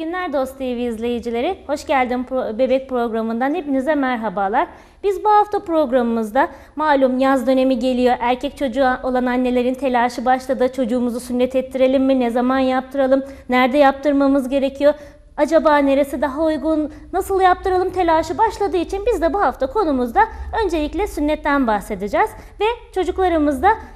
günler Dost TV izleyicileri. Hoş geldin Pro- Bebek programından hepinize merhabalar. Biz bu hafta programımızda malum yaz dönemi geliyor. Erkek çocuğu olan annelerin telaşı başladı. Çocuğumuzu sünnet ettirelim mi? Ne zaman yaptıralım? Nerede yaptırmamız gerekiyor? Acaba neresi daha uygun? Nasıl yaptıralım telaşı başladığı için biz de bu hafta konumuzda öncelikle sünnetten bahsedeceğiz ve çocuklarımızda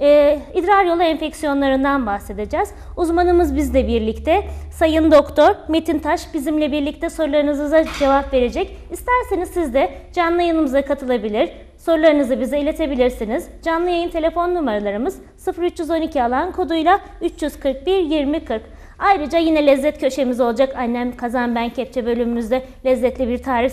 e, idrar yolu enfeksiyonlarından bahsedeceğiz. Uzmanımız bizle birlikte. Sayın Doktor Metin Taş bizimle birlikte sorularınıza cevap verecek. İsterseniz siz de canlı yayınımıza katılabilir. Sorularınızı bize iletebilirsiniz. Canlı yayın telefon numaralarımız 0312 alan koduyla 341 2040. Ayrıca yine lezzet köşemiz olacak. Annem Kazan Ben Kepçe bölümümüzde lezzetli bir tarif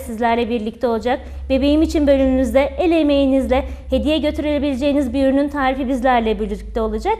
sizlerle birlikte olacak. Bebeğim için bölümümüzde el emeğinizle hediye götürebileceğiniz bir ürünün tarifi bizlerle birlikte olacak.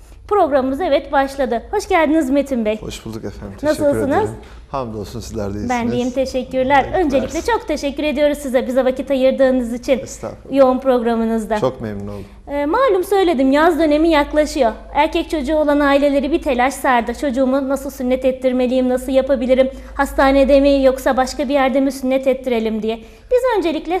Programımız evet başladı. Hoş geldiniz Metin Bey. Hoş bulduk efendim. Teşekkür Nasılsınız? ederim. Hamdolsun sizler de iyisiniz. Ben deyim teşekkürler. Evet, Öncelikle mersi. çok teşekkür ediyoruz size bize vakit ayırdığınız için. Estağfurullah. Yoğun programınızda. Çok memnun oldum. Ee, malum söyledim yaz dönemi yaklaşıyor. Erkek çocuğu olan aileleri bir telaş sardı. Çocuğumu nasıl sünnet ettirmeliyim, nasıl yapabilirim? Hastanede mi yoksa başka bir yerde mi sünnet ettirelim diye. Biz öncelikle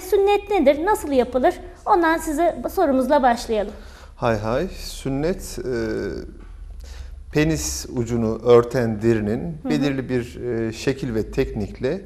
sünnet nedir, nasıl yapılır? Ondan size sorumuzla başlayalım. Hay hay. Sünnet e, penis ucunu örten derinin belirli bir e, şekil ve teknikle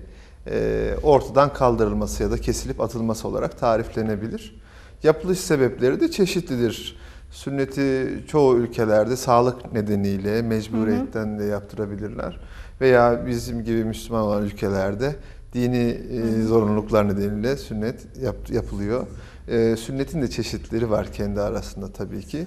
e, ortadan kaldırılması ya da kesilip atılması olarak tariflenebilir. Yapılış sebepleri de çeşitlidir. Sünneti çoğu ülkelerde sağlık nedeniyle mecburiyetten de yaptırabilirler. Veya bizim gibi Müslüman olan ülkelerde dini e, zorunluluklar nedeniyle sünnet yap- yapılıyor. E, sünnetin de çeşitleri var kendi arasında tabii ki.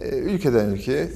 E, ülkeden ülkeye e,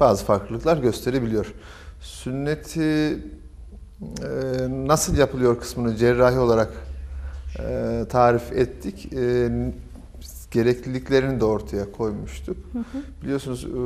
bazı farklılıklar gösterebiliyor. Sünneti e, nasıl yapılıyor kısmını cerrahi olarak e, tarif ettik. E, gerekliliklerini de ortaya koymuştuk. Biliyorsunuz e,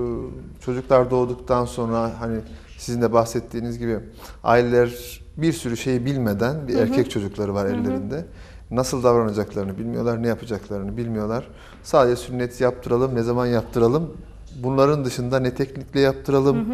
çocuklar doğduktan sonra hani sizin de bahsettiğiniz gibi aileler bir sürü şeyi bilmeden bir erkek çocukları var ellerinde. Nasıl davranacaklarını bilmiyorlar, ne yapacaklarını bilmiyorlar. Sadece sünnet yaptıralım, ne zaman yaptıralım? Bunların dışında ne teknikle yaptıralım?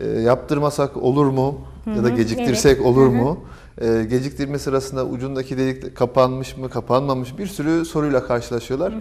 e, yaptırmasak olur mu? Ya da geciktirsek evet. olur Hı hı. mu? E, geciktirme sırasında ucundaki delik kapanmış mı, kapanmamış bir sürü soruyla karşılaşıyorlar.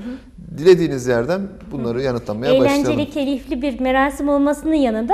Dilediğiniz yerden bunları yanıtlamaya başlayalım. Eğlenceli, keyifli bir merasim olmasının yanında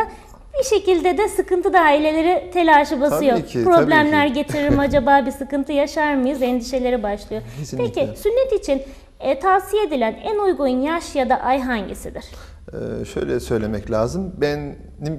bir şekilde de sıkıntı da aileleri telaşı basıyor. Tabii ki, Problemler tabii ki. getiririm acaba bir sıkıntı yaşar mıyız? Endişeleri başlıyor. Kesinlikle. Peki sünnet için e, tavsiye edilen en uygun yaş ya da ay hangisidir? Ee, şöyle söylemek lazım. Benim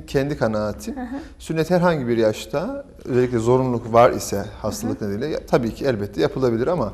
kendi kanaatim sünnet herhangi bir yaşta özellikle zorunluluk var ise hastalık nedeniyle ya- tabii ki elbette yapılabilir ama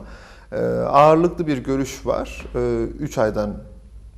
e, ağırlıklı bir görüş var. 3 aydan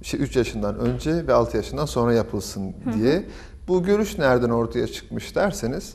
şey 3 yaşından önce ve 6 yaşından sonra yapılsın diye. Bu görüş nereden ortaya çıkmış derseniz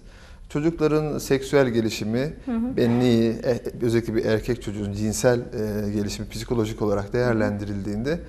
çocukların seksüel gelişimi, benliği, e, özellikle bir erkek çocuğun cinsel e, gelişimi psikolojik olarak değerlendirildiğinde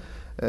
e,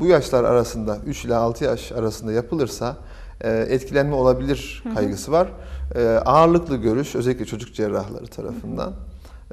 bu yaşlar arasında 3 ile 6 yaş arasında yapılırsa e, etkilenme olabilir kaygısı var. E, ağırlıklı görüş özellikle çocuk cerrahları tarafından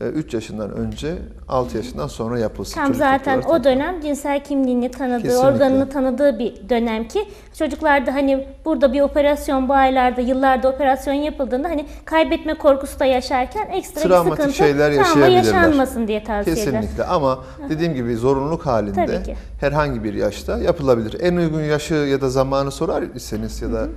3 yaşından önce 6 yaşından sonra yapılsın. Tam Çocuk zaten o dönem cinsel kimliğini tanıdığı, Kesinlikle. organını tanıdığı bir dönem ki çocuklarda hani burada bir operasyon bu aylarda, yıllarda operasyon yapıldığında hani kaybetme korkusu da yaşarken ekstra Travmatik bir sıkıntı, şeyler travma yaşanmasın diye tavsiye eder. Kesinlikle ama dediğim gibi zorunluluk halinde herhangi bir yaşta yapılabilir. En uygun yaşı ya da zamanı sorar iseniz ya da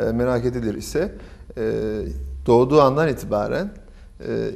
e, merak edilir ise e, doğduğu andan itibaren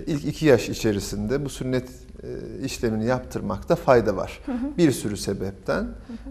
ilk iki yaş içerisinde bu sünnet e, işlemini yaptırmakta fayda var. Bir sürü sebepten.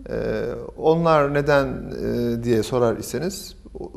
E, onlar neden e, diye sorar iseniz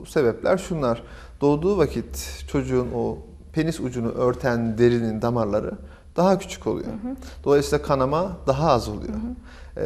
sebepler şunlar. Doğduğu vakit çocuğun o penis ucunu örten derinin damarları daha küçük oluyor. Dolayısıyla kanama daha az oluyor. Ee,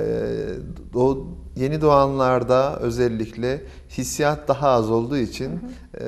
doğ- yeni doğanlarda özellikle hissiyat daha az olduğu için e,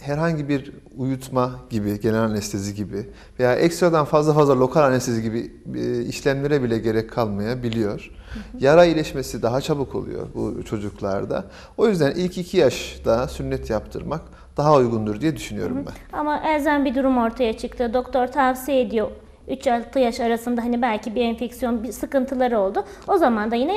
herhangi bir uyutma gibi, genel anestezi gibi veya ekstradan fazla fazla lokal anestezi gibi e, işlemlere bile gerek kalmayabiliyor. Yara iyileşmesi daha çabuk oluyor bu çocuklarda. O yüzden ilk iki yaşta sünnet yaptırmak daha uygundur diye düşünüyorum ben. Ama elzem bir durum ortaya çıktı. Doktor tavsiye ediyor. 3-6 yaş arasında hani belki bir enfeksiyon, bir sıkıntıları oldu. O zaman da yine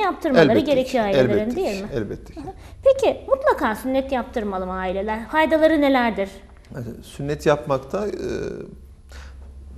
yaptırmaları Elbette ki, gerekiyor ailelerin elbette değil mi? Elbette ki. Peki mutlaka sünnet yaptırmalı mı aileler? Faydaları nelerdir? Yani Sünnet yapmakta e,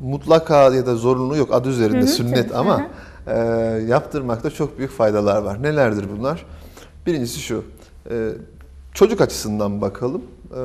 mutlaka ya da zorunlu yok adı üzerinde Hı hı, sünnet ama e, yaptırmakta çok büyük faydalar var. Nelerdir bunlar? Birincisi şu, e, çocuk açısından bakalım. E,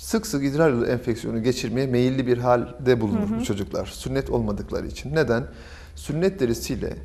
sık sık idrar yolu enfeksiyonu geçirmeye meyilli bir halde bulunur bu çocuklar. Sünnet olmadıkları için. Neden? Sünnet derisiyle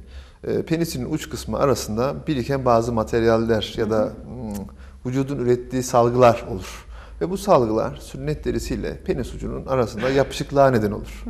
e, penisinin uç kısmı arasında biriken bazı materyaller ya da hmm, vücudun ürettiği salgılar olur. Ve bu salgılar sünnet derisiyle penis ucunun arasında yapışıklığa neden olur.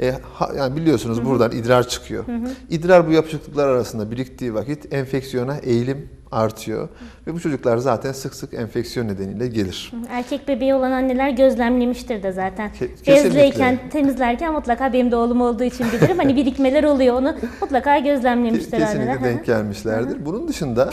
E, ha- yani biliyorsunuz buradan idrar çıkıyor. İdrar bu yapışıklıklar arasında biriktiği vakit enfeksiyona eğilim artıyor. Ve bu çocuklar zaten sık sık enfeksiyon nedeniyle gelir. Erkek bebeği olan anneler gözlemlemiştir de zaten. Ke- kesinlikle. Bezleyken, temizlerken mutlaka benim de oğlum olduğu için bilirim. Hani birikmeler oluyor onu mutlaka gözlemlemiştir anneler. Kesinlikle denk gelmişlerdir. Bunun dışında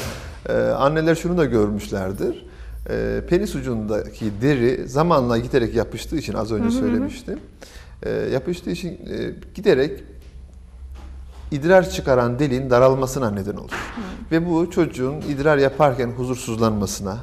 e, anneler şunu da görmüşlerdir. E, penis ucundaki deri zamanla giderek yapıştığı için az önce söylemiştim. E, yapıştığı için e, giderek idrar çıkaran deliğin daralmasına neden olur. Ve bu çocuğun idrar yaparken huzursuzlanmasına,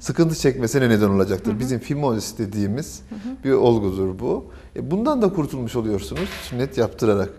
sıkıntı çekmesine neden olacaktır. Bizim fimozis dediğimiz bir olgudur bu. E, bundan da kurtulmuş oluyorsunuz sünnet yaptırarak.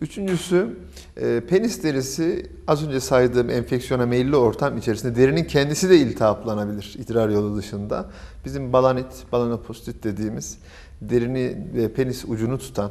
Üçüncüsü e, penis derisi az önce saydığım enfeksiyona meyilli ortam içerisinde derinin kendisi de iltihaplanabilir idrar yolu dışında. Bizim balanit, balanopostit dediğimiz derini ve penis ucunu tutan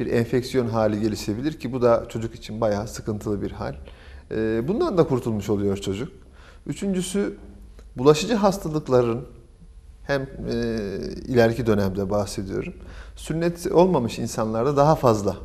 bir enfeksiyon hali gelişebilir ki bu da çocuk için bayağı sıkıntılı bir hal. Ee, Bundan da kurtulmuş oluyor çocuk. Üçüncüsü bulaşıcı hastalıkların hem e, ileriki dönemde bahsediyorum. Sünnet olmamış insanlarda daha fazla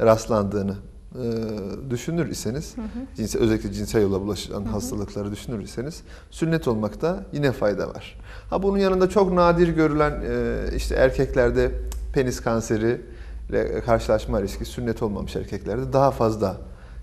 rastlandığını e, düşünür iseniz, cinsel, özellikle cinsel yolla bulaşan hastalıkları düşünür iseniz, sünnet olmakta yine fayda var. Ha bunun yanında çok nadir görülen e, işte erkeklerde penis kanseri ile karşılaşma riski sünnet olmamış erkeklerde daha fazla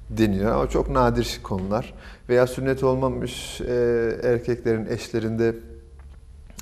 deniyor ama çok nadir konular veya sünnet olmamış e, erkeklerin eşlerinde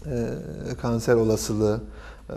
e, kanser olasılığı e,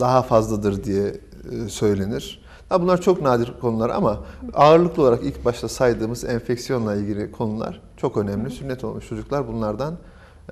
daha fazladır diye e, söylenir. Ha, bunlar çok nadir konular ama ağırlıklı olarak ilk başta saydığımız enfeksiyonla ilgili konular çok önemli. Sünnet olmuş çocuklar bunlardan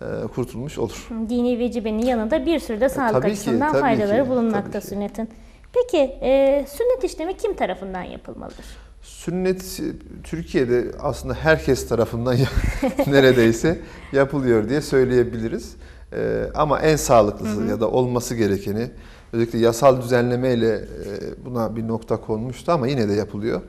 e, kurtulmuş olur. Dini vecibenin yanında bir sürü de sağlık tabii ki, açısından tabii faydaları ki, bulunmakta ki. sünnetin. Peki e, sünnet işlemi kim tarafından yapılmalıdır? Sünnet e, Türkiye'de aslında herkes tarafından neredeyse yapılıyor diye söyleyebiliriz. Ee, ama en sağlıklısı ya da olması gerekeni özellikle yasal düzenlemeyle e, buna bir nokta konmuştu ama yine de yapılıyor.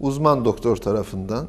Uzman doktor tarafından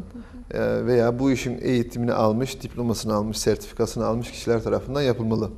e, veya bu işin eğitimini almış, diplomasını almış, sertifikasını almış kişiler tarafından yapılmalı.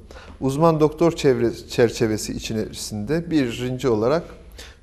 Uzman doktor çevre, çerçevesi içerisinde birinci olarak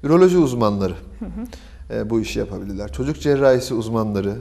üroloji uzmanları e, bu işi yapabilirler. Çocuk cerrahisi uzmanları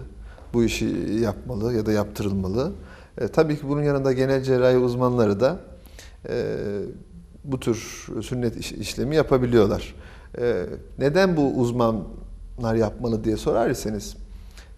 bu işi yapmalı ya da yaptırılmalı. E, tabii ki bunun yanında genel cerrahi uzmanları da e, bu tür sünnet iş- işlemi yapabiliyorlar. E, neden bu uzmanlar yapmalı diye sorarsanız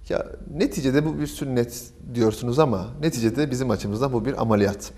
ya neticede bu bir sünnet diyorsunuz ama neticede bizim açımızdan bu bir ameliyat.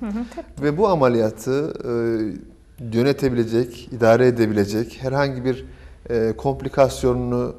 Ve bu ameliyatı e, yönetebilecek, idare edebilecek herhangi bir e, komplikasyonunu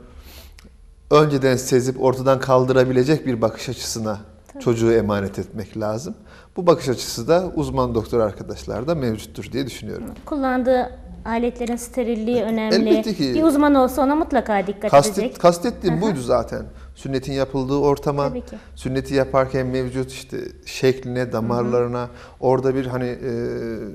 önceden sezip ortadan kaldırabilecek bir bakış açısına çocuğu emanet etmek lazım. Bu bakış açısı da uzman doktor arkadaşlarda mevcuttur diye düşünüyorum. Kullandığı aletlerin sterilliği önemli. Elbette ki. Bir uzman olsa ona mutlaka dikkat Kastet, edecek. kastettiğim buydu zaten. Sünnetin yapıldığı ortama, Tabii sünneti yaparken mevcut işte şekline, damarlarına, orada bir hani e,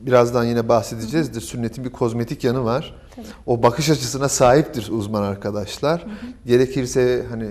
birazdan yine bahsedeceğizdir. Sünnetin bir kozmetik yanı var. O bakış açısına sahiptir uzman arkadaşlar. Gerekirse hani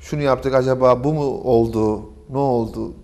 şunu yaptık acaba bu mu oldu, ne oldu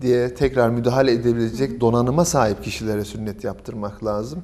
diye tekrar müdahale edebilecek donanıma sahip kişilere sünnet yaptırmak lazım.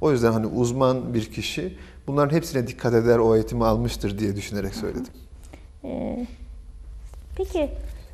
O yüzden hani uzman bir kişi bunların hepsine dikkat eder, o eğitimi almıştır diye düşünerek söyledim. Ee, peki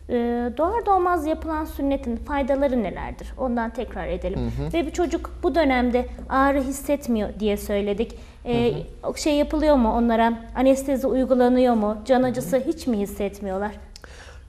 e, doğar doğmaz yapılan sünnetin faydaları nelerdir? Ondan tekrar edelim. Ve bir çocuk bu dönemde ağrı hissetmiyor diye söyledik. Ee, o şey yapılıyor mu onlara? Anestezi uygulanıyor mu? Can acısı hiç mi hissetmiyorlar?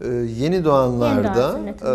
Ee, yeni Yeni doğanlarda doğan sünnetinde.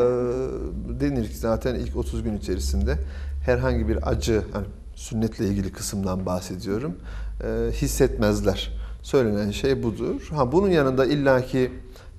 e, denir ki zaten ilk 30 gün içerisinde herhangi bir acı, hani sünnetle ilgili kısımdan bahsediyorum, e, hissetmezler. Söylenen şey budur. Ha bunun yanında illaki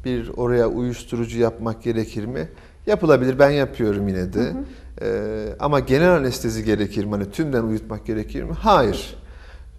bir oraya uyuşturucu yapmak gerekir mi? Yapılabilir. Ben yapıyorum yine de. Ee, ama genel anestezi gerekir mi? Hani tümden uyutmak gerekir mi? Hayır.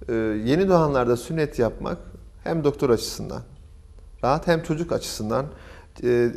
Ee, yeni doğanlarda sünnet yapmak hem doktor açısından rahat hem çocuk açısından e,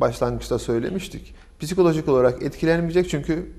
başlangıçta söylemiştik. Psikolojik olarak etkilenmeyecek çünkü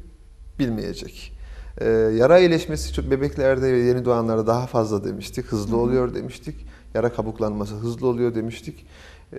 bilmeyecek. Ee, yara iyileşmesi bebeklerde ve yeni doğanlarda daha fazla demiştik. Hızlı oluyor demiştik. Yara kabuklanması hızlı oluyor demiştik. Ee,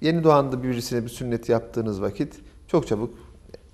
yeni doğanda birisine bir sünnet yaptığınız vakit çok çabuk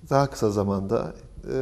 daha kısa zamanda e,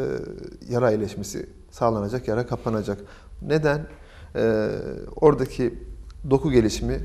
yara iyileşmesi sağlanacak, yara kapanacak. Neden? Oradaki doku gelişimi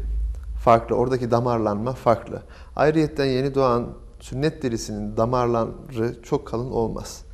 farklı, oradaki damarlanma farklı. Ayrıyetten yeni doğan sünnet derisinin damarları çok kalın olmaz.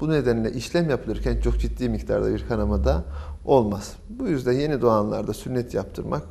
Bu nedenle işlem yapılırken çok ciddi miktarda bir kanamada olmaz. Bu yüzden yeni doğanlarda sünnet yaptırmak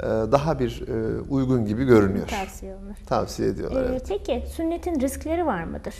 e, daha bir e, uygun gibi görünüyor. Tavsiye olunur. Tavsiye ediyorlar. Ee, evet. Peki sünnetin riskleri var mıdır?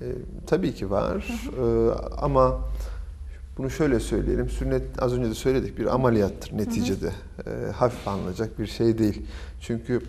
E, tabii ki var E, ama bunu şöyle söyleyelim. Sünnet az önce de söyledik bir ameliyattır neticede. E, hafif alınacak bir şey değil. Çünkü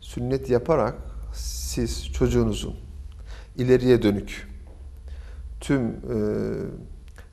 sünnet yaparak siz çocuğunuzun ileriye dönük tüm e,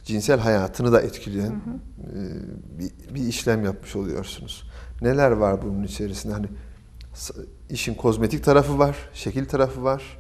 cinsel hayatını da etkileyen e, bir, bir işlem yapmış oluyorsunuz. Neler var bunun içerisinde? Hani işin kozmetik tarafı var, şekil tarafı var.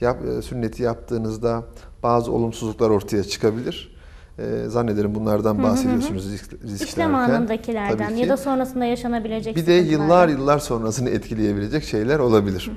Yap, e, sünneti yaptığınızda bazı olumsuzluklar ortaya çıkabilir. E, zannederim bunlardan bahsediyorsunuz risk, risklerken. İşlem anındakilerden ya da sonrasında yaşanabilecek Bir de yıllar yıllar sonrasını etkileyebilecek şeyler olabilir.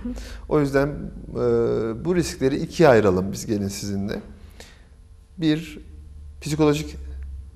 O yüzden e, bu riskleri ikiye ayıralım biz gelin sizinle. Bir, psikolojik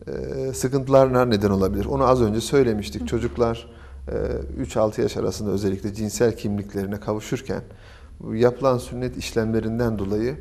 e, sıkıntılarına neden olabilir. Onu az önce söylemiştik. Çocuklar e, 3-6 yaş arasında özellikle cinsel kimliklerine kavuşurken yapılan sünnet işlemlerinden dolayı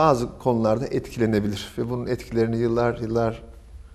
bazı konularda etkilenebilir ve bunun etkilerini yıllar yıllar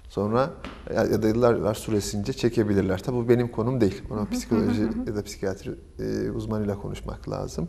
sonra ya da yıllar yıllar süresince çekebilirler. Tabi bu benim konum değil. Ona psikoloji ya da psikiyatri e, uzmanıyla konuşmak lazım.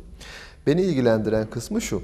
Beni ilgilendiren kısmı şu.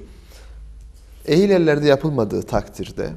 Ehil ellerde yapılmadığı takdirde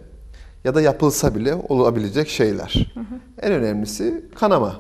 ya da yapılsa bile olabilecek şeyler. En önemlisi kanama.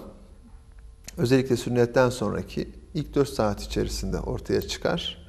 Özellikle sünnetten sonraki ilk 4 saat içerisinde ortaya çıkar.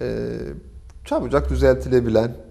Ee, çabucak düzeltilebilen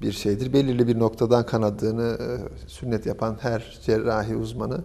bir şeydir. Belirli bir noktadan kanadığını e, sünnet yapan her cerrahi uzmanı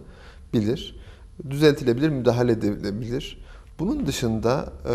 bilir. Düzeltilebilir, müdahale edilebilir. Bunun dışında e,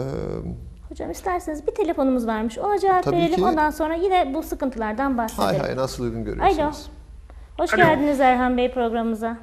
Hocam isterseniz bir telefonumuz varmış. Ona cevap Tabii verelim. ki. Ondan sonra yine bu sıkıntılardan bahsedelim. hay hay nasıl uygun görüyorsunuz? Alo. Hoş Alo. geldiniz Erhan Bey programımıza.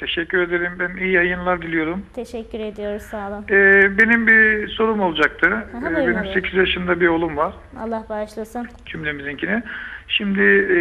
Teşekkür ederim. Ben iyi yayınlar diliyorum. Teşekkür ediyoruz. Sağ olun. Ee, benim bir sorum olacaktı. Ee, buyurun benim abi. 8 yaşında bir oğlum var. Allah bağışlasın. Cümlemizinkine. Şimdi e,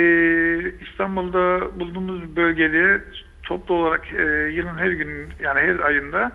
İstanbul'da bulunduğumuz bölgede toplu olarak e, yılın her gün yani her ayında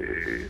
e,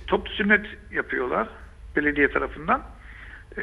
toplu sünnet yapıyorlar belediye tarafından. E,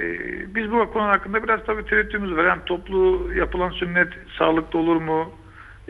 biz bu konu hakkında biraz tabii tereddütümüz var. Yani toplu yapılan sünnet sağlıklı olur mu?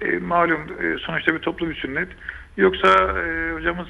E, malum e, sonuçta bir toplu bir sünnet. Yoksa e, hocamız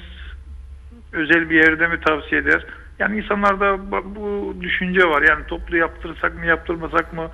özel bir yerde mi tavsiye eder? Yani insanlarda bu düşünce var. Yani toplu yaptırsak mı yaptırmasak mı?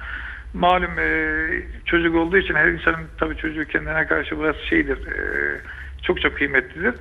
Malum çocuk olduğu için her insanın tabii çocuğu kendine karşı biraz şeydir. e, çok çok kıymetlidir.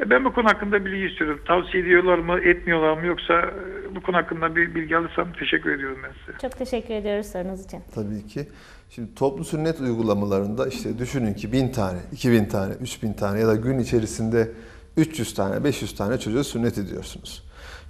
E, ben bu konu hakkında bilgi istiyorum. Tavsiye ediyorlar mı, etmiyorlar mı? Yoksa e, bu konu hakkında bir bilgi alırsam teşekkür ediyorum ben size. Çok teşekkür ediyoruz sorunuz için. Tabii ki. Şimdi toplu sünnet uygulamalarında işte düşünün ki 1000 tane, 2000 tane, 3000 tane ya da gün içerisinde 300 tane, 500 tane çocuğa sünnet ediyorsunuz.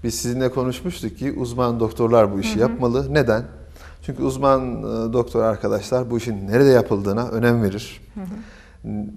Biz sizinle konuşmuştuk ki uzman doktorlar bu işi yapmalı. Neden? Çünkü uzman e, doktor arkadaşlar bu işin nerede yapıldığına önem verir. N-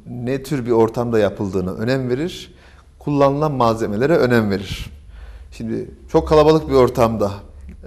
Ne tür bir ortamda yapıldığına önem verir. Kullanılan malzemelere önem verir. Şimdi çok kalabalık bir ortamda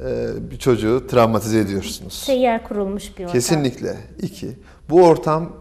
e, bir çocuğu travmatize ediyorsunuz. Seyyar kurulmuş bir ortam. Kesinlikle. İki, bu ortam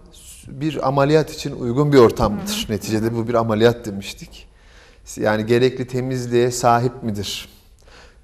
bir ameliyat için uygun bir ortamdır. Neticede bu bir ameliyat demiştik. Yani gerekli temizliğe sahip midir?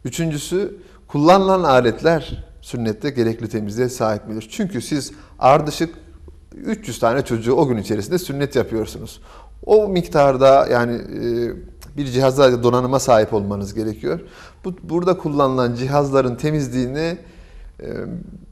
Üçüncüsü, kullanılan aletler sünnette gerekli temizliğe sahip midir? Çünkü siz ardışık 300 tane çocuğu o gün içerisinde sünnet yapıyorsunuz. O miktarda yani e, bir cihaza donanıma sahip olmanız gerekiyor. Bu, burada kullanılan cihazların temizliğini e,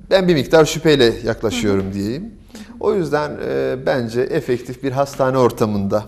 ben bir miktar şüpheyle yaklaşıyorum diyeyim. O yüzden e, bence efektif bir hastane ortamında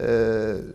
e,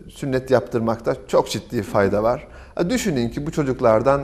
sünnet yaptırmakta çok ciddi fayda var. Düşünün ki bu çocuklardan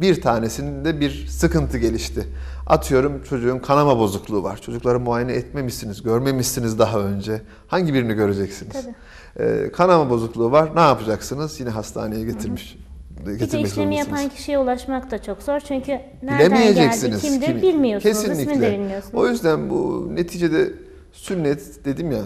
bir tanesinde bir sıkıntı gelişti. Atıyorum çocuğun kanama bozukluğu var. Çocukları muayene etmemişsiniz, görmemişsiniz daha önce. Hangi birini göreceksiniz? Tabii. Ee, kanama bozukluğu var. Ne yapacaksınız? Yine hastaneye getirmiş. Bir de işlemi yapan kişiye ulaşmak da çok zor. Çünkü nereden geldi, kimdir kimi. bilmiyorsunuz. Kesinlikle. ismini de bilmiyorsunuz. O yüzden bu neticede sünnet dedim ya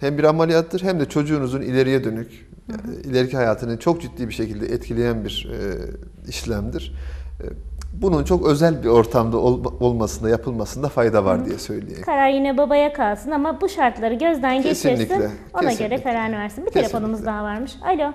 hem bir ameliyattır hem de çocuğunuzun ileriye dönük, yani ileriki hayatını çok ciddi bir şekilde etkileyen bir e, işlemdir. E, bunun çok özel bir ortamda ol- olmasında, yapılmasında fayda var diye söyleyeyim. Karar yine babaya kalsın ama bu şartları gözden geçirsin. Kesinlikle, Ona kesinlikle. göre karar versin. Bir Kesinlikle. telefonumuz daha varmış. Alo.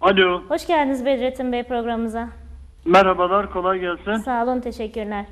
Alo, Hoş geldiniz Bedrettin Bey programımıza. merhabalar, kolay gelsin. Sağ olun, teşekkürler.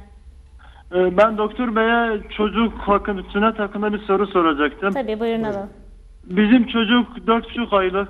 Ee, Ben doktor beye çocuk hakkında, sünnet hakkında bir soru soracaktım. Tabii buyurun alalım. Bizim çocuk 4,5 aylık.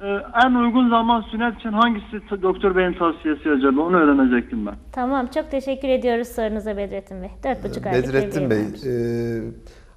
Ee, En uygun zaman sünnet için hangisi doktor beyin tavsiyesi acaba? Onu öğrenecektim ben. Tamam, çok teşekkür ediyoruz sorunuza Bedrettin Bey. Dört buçuk aylık bir Bedrettin Bey, e,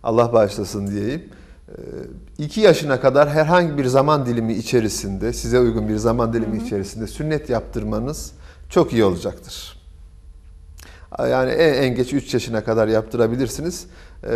Allah bağışlasın diyeyim. 2 yaşına kadar herhangi bir zaman dilimi içerisinde, size uygun bir zaman dilimi içerisinde sünnet yaptırmanız çok iyi olacaktır. Yani en, en geç 3 yaşına kadar yaptırabilirsiniz. E,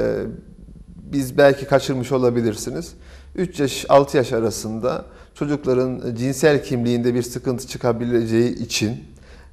Biz belki kaçırmış olabilirsiniz. 3 yaş 6 yaş arasında çocukların cinsel kimliğinde bir sıkıntı çıkabileceği için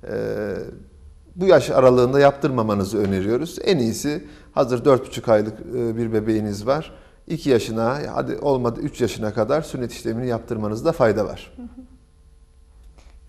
e, bu yaş aralığında yaptırmamanızı öneriyoruz. En iyisi hazır 4,5 aylık e, bir bebeğiniz var. 2 yaşına hadi olmadı 3 yaşına kadar sünnet işlemini yaptırmanızda fayda var.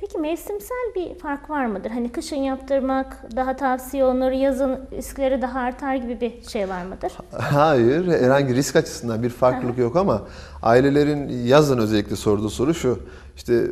Peki mevsimsel bir fark var mıdır? Hani kışın yaptırmak daha tavsiye olunur, yazın riskleri daha artar gibi bir şey var mıdır? Hayır, herhangi risk açısından bir farklılık yok ama ailelerin yazın özellikle sorduğu soru şu. İşte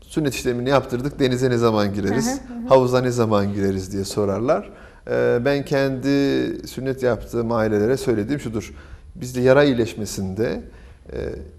sünnet işlemini yaptırdık, denize ne zaman gireriz, havuza ne zaman gireriz diye sorarlar. Ee, Ben kendi sünnet yaptığım ailelere söylediğim şudur. Bizde yara iyileşmesinde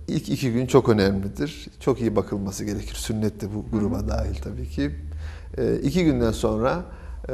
ilk iki gün çok önemlidir. Çok iyi bakılması gerekir. Sünnet de bu gruba dahil tabii ki. E, İki günden sonra e,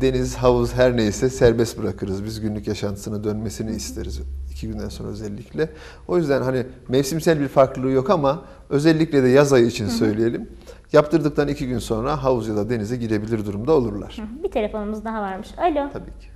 deniz, havuz her neyse serbest bırakırız. Biz günlük yaşantısına dönmesini isteriz. iki günden sonra özellikle. O yüzden hani mevsimsel bir farklılığı yok ama özellikle de yaz ayı için söyleyelim. Yaptırdıktan iki gün sonra havuz ya da denize girebilir durumda olurlar. Bir telefonumuz daha varmış. Alo, Tabii ki.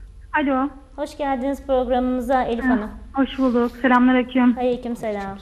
Alo. hoş geldiniz programımıza Elif Hanım. Hoş bulduk. Selamünaleyküm. Aleyküm selam.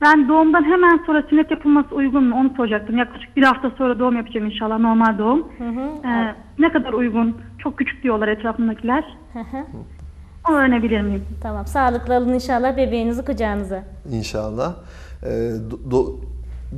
Ben doğumdan hemen sonra sünnet yapılması uygun mu? Onu soracaktım. Yaklaşık bir hafta sonra doğum yapacağım inşallah. Normal doğum. Ee, ne kadar uygun? Çok küçük diyorlar etrafındakiler. Hı hı. Onu öğrenebilir miyim? tamam, sağlıklı alın inşallah bebeğinizi kucağınıza. İnşallah. Ee, do-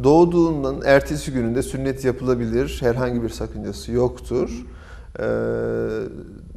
doğduğundan ertesi gününde sünnet yapılabilir. Herhangi bir sakıncası yoktur. Ee,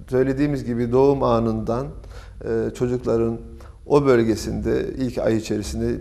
söylediğimiz gibi doğum anından e, çocukların o bölgesinde ilk ay içerisinde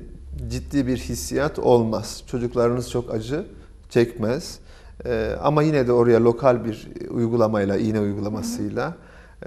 ciddi bir hissiyat olmaz. Çocuklarınız çok acı çekmez. Ee, ama yine de oraya lokal bir uygulamayla, iğne uygulamasıyla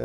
e,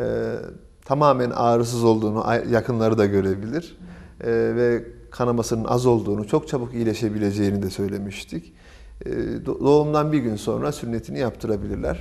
tamamen ağrısız olduğunu yakınları da görebilir. Ve kanamasının az olduğunu, çok çabuk iyileşebileceğini de söylemiştik. Do- doğumdan bir gün sonra sünnetini yaptırabilirler.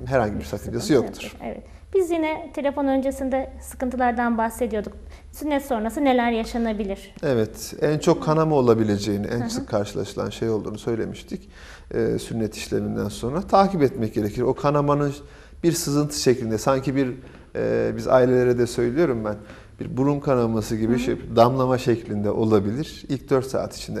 Herhangi bir sakıncası yoktur. Evet. Biz yine telefon öncesinde sıkıntılardan bahsediyorduk. Sünnet sonrası neler yaşanabilir? Evet, en çok kanama olabileceğini, en sık karşılaşılan şey olduğunu söylemiştik. Ee, sünnet işleminden sonra takip etmek gerekir. O kanamanın bir sızıntı şeklinde, sanki bir e, biz ailelere de söylüyorum ben, bir burun kanaması gibi şey, damlama şeklinde olabilir. İlk 4 saat içinde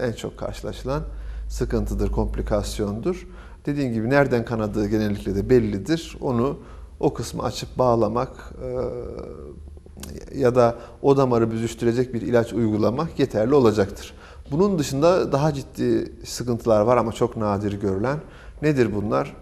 en çok karşılaşılan sıkıntıdır, komplikasyondur. Dediğim gibi nereden kanadığı genellikle de bellidir. Onu o kısmı açıp bağlamak e, ya da o damarı büzüştürecek bir ilaç uygulamak yeterli olacaktır. Bunun dışında daha ciddi sıkıntılar var ama çok nadir görülen. Nedir bunlar?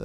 Ee,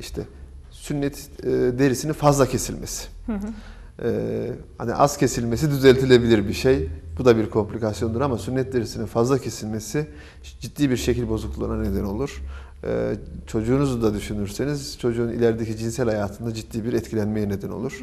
işte sünnet e, derisinin fazla kesilmesi. Hani az kesilmesi düzeltilebilir bir şey. Bu da bir komplikasyondur ama sünnet derisinin fazla kesilmesi ciddi bir şekil bozukluğuna neden olur. Ee, çocuğunuzu da düşünürseniz çocuğun ilerideki cinsel hayatında ciddi bir etkilenmeye neden olur.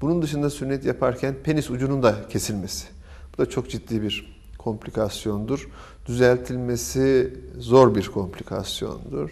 Bunun dışında sünnet yaparken penis ucunun da kesilmesi. Bu da çok ciddi bir komplikasyondur. Düzeltilmesi zor bir komplikasyondur.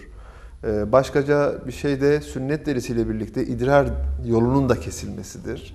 Ee, Başkaca bir şey de sünnet derisiyle birlikte idrar yolunun da kesilmesidir.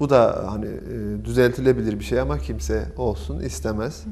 Bu da hani e, düzeltilebilir bir şey ama kimse olsun istemez.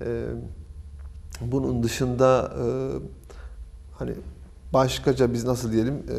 Ee, Bunun dışında e, hani başkaca biz nasıl diyelim e,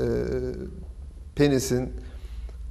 penisin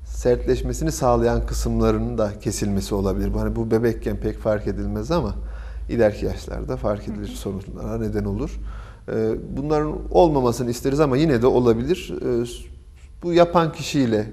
sertleşmesini sağlayan kısımlarının da kesilmesi olabilir. Hani bu bebekken pek fark edilmez ama ileriki yaşlarda fark edilir sorunlara neden olur. Ee, Bunların olmamasını isteriz ama yine de olabilir. Ee, Bu yapan kişiyle,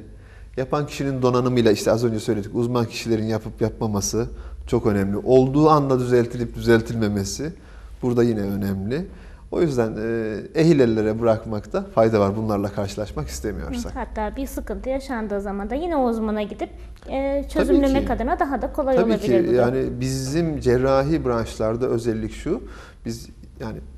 yapan kişinin donanımıyla işte az önce söyledik uzman kişilerin yapıp yapmaması çok önemli. Olduğu anda düzeltilip düzeltilmemesi burada yine önemli. O yüzden e, ehil ellere bırakmakta fayda var bunlarla karşılaşmak istemiyorsak. Hatta bir sıkıntı yaşandığı zaman da yine o uzmana gidip e, çözümlemek ki. adına daha da kolay Tabii olabilir ki bu da. yani bizim cerrahi branşlarda özellik şu. Biz yani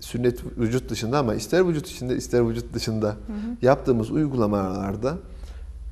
sünnet vücut dışında ama ister vücut içinde ister vücut dışında yaptığımız uygulamalarda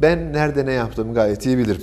ben nerede ne yaptığımı gayet iyi bilirim.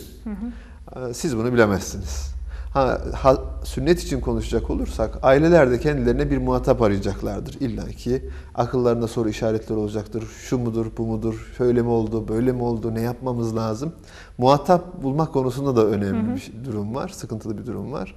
Ee, Siz bunu bilemezsiniz. Ha, ha, sünnet için konuşacak olursak aileler de kendilerine bir muhatap arayacaklardır. İlla ki akıllarında soru işaretleri olacaktır. Şu mudur, bu mudur, şöyle mi oldu, böyle mi oldu, ne yapmamız lazım? Muhatap bulmak konusunda da önemli bir şey- durum var, sıkıntılı bir durum var.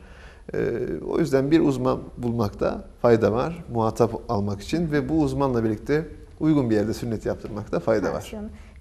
Ee, o yüzden bir uzman bulmakta fayda var muhatap almak için ve bu uzmanla birlikte uygun bir yerde sünnet yaptırmakta fayda var.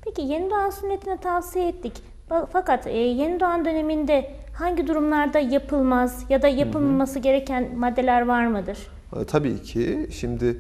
Peki yeni doğan sünnetini tavsiye ettik. Fakat e, yeni doğan döneminde hangi durumlarda yapılmaz ya da yapılmaması gereken maddeler var mıdır? E, Tabii ki şimdi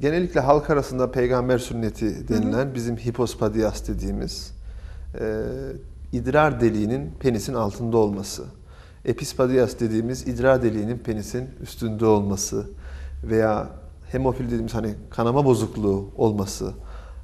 genellikle halk arasında peygamber sünneti denilen bizim hipospadias dediğimiz e, idrar deliğinin penisin altında olması, epispadias dediğimiz idrar deliğinin penisin üstünde olması veya hemofil dediğimiz hani kanama bozukluğu olması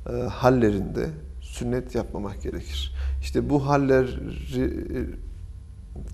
e, hallerinde sünnet yapmamak gerekir. İşte bu halleri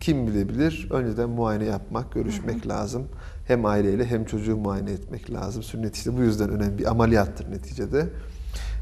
kim bilebilir? Önceden muayene yapmak, görüşmek lazım. Hem aileyle hem çocuğu muayene etmek lazım. Sünnet işte bu yüzden önemli bir ameliyattır neticede.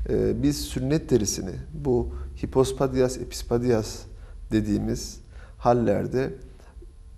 Ee, biz sünnet derisini bu hipospadias, epispadias dediğimiz hallerde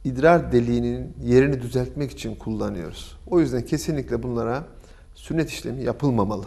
idrar deliğinin yerini düzeltmek için kullanıyoruz. O yüzden kesinlikle bunlara sünnet işlemi yapılmamalı.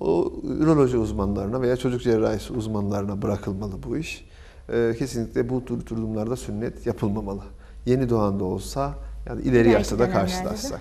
O üroloji uzmanlarına veya çocuk cerrahisi uzmanlarına bırakılmalı bu iş. Ee, kesinlikle bu tür durumlarda sünnet yapılmamalı. Yeni doğan da olsa yani ileri yaşta da karşılaşsak.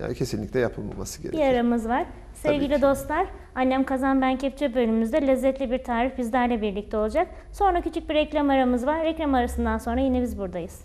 Yani kesinlikle yapılmaması Bir gerekiyor. aramız var. Sevgili dostlar, Annem Kazan Ben Kepçe bölümümüzde lezzetli bir tarif bizlerle birlikte olacak. Sonra küçük bir reklam aramız var. Reklam arasından sonra yine biz buradayız.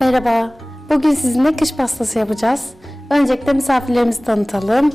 Merhaba. Bugün sizinle kış pastası yapacağız. Öncelikle misafirlerimizi tanıtalım.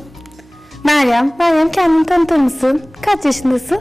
Meryem. Meryem kendini tanıtır mısın? Kaç yaşındasın?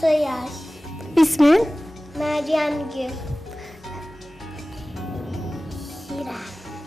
6 yaş. İsmin? Meryem Gül. Hira.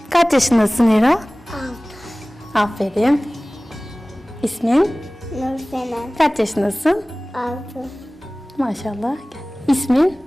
Kaç yaşındasın Hira? 6. Aferin. İsmin? Nurfenen. Kaç yaşındasın? 6. Maşallah. İsmin?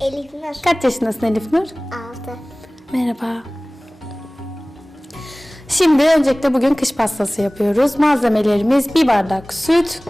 Elif Nur. Kaç yaşındasın Elif Nur? 6. Merhaba. Şimdi öncelikle bugün kış pastası yapıyoruz. Malzemelerimiz bir bardak süt,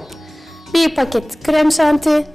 bir paket krem şanti,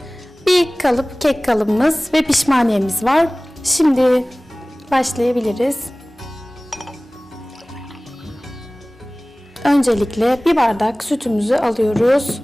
bir kalıp kek kalıbımız ve pişmaniyemiz var. Şimdi başlayabiliriz. Öncelikle bir bardak sütümüzü alıyoruz.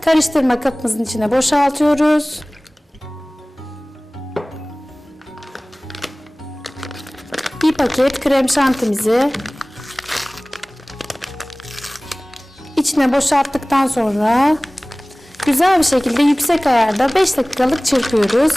Karıştırma kapımızın içine boşaltıyoruz. Paket krem şantimizi içine boşalttıktan sonra güzel bir şekilde yüksek ayarda 5 dakikalık çırpıyoruz.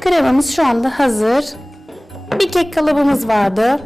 Kremamız şu anda hazır. Bir kek kalıbımız vardı.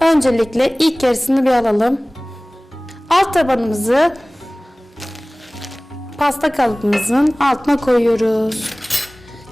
Öncelikle ilk yarısını bir alalım. Alt tabanımızı pasta kalıbımızın altına koyuyoruz.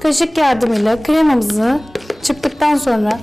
Kaşık yardımıyla kremamızı çırptıktan sonra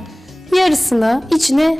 yarısını içine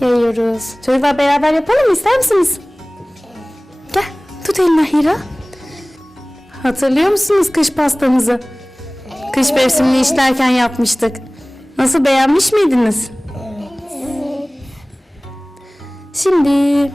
yayıyoruz. Çocuklar beraber yapalım mı? İster misiniz? Gel tut elini Hira. Hatırlıyor musunuz kış pastamızı? Kış mevsimini işlerken yapmıştık. Nasıl beğenmiş miydiniz? Şimdi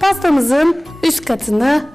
pastamızın üst katını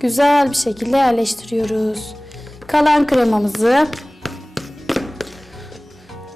güzel bir şekilde yerleştiriyoruz. Kalan kremamızı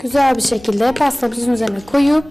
güzel bir şekilde pastamızın üzerine koyup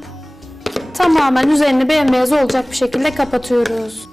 tamamen üzerini bembeyaz olacak bir şekilde kapatıyoruz.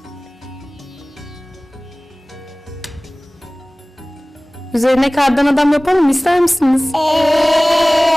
Üzerine kardan adam yapalım ister misiniz? Evet.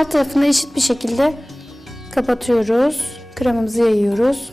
Her tarafını eşit bir şekilde kapatıyoruz. Kremamızı yayıyoruz.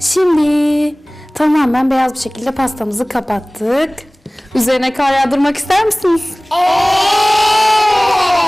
Şimdi tamamen beyaz bir şekilde pastamızı kapattık. Üzerine kar yağdırmak ister misiniz?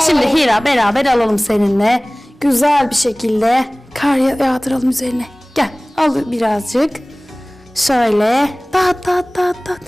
Şimdi Hira beraber alalım seninle. Güzel bir şekilde kar ya- yağdıralım üzerine. Gel al birazcık. Şöyle tat tat tat tat.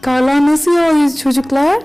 Karlar nasıl yağıyor çocuklar?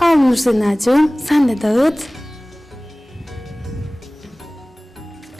Al Nur Senacığım, sen de dağıt.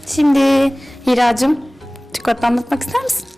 Şimdi Hiracığım, çikolata anlatmak ister misin?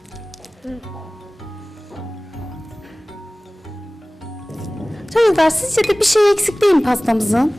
Çocuklar sizce de bir şey eksik değil mi pastamızın?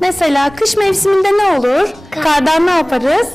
Mesela kış mevsiminde ne olur? Kardan ne yaparız?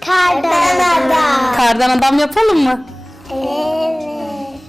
Kardan adam. Kardan adam yapalım mı? Evet.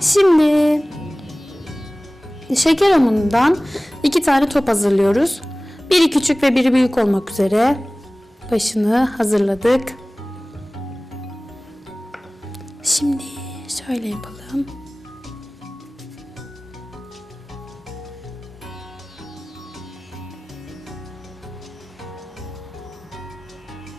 Şimdi şeker hamurundan iki tane top hazırlıyoruz. Biri küçük ve biri büyük olmak üzere. Başını hazırladık. Şimdi şöyle yapalım.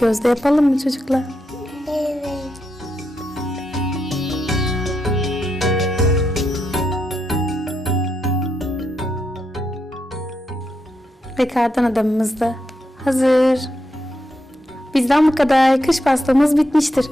Gözde yapalım mı çocuklar? Evet. Ve kardan adamımız da hazır. Bizden bu kadar. Kış pastamız bitmiştir.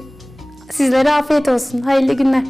Sizlere afiyet olsun. Hayırlı günler.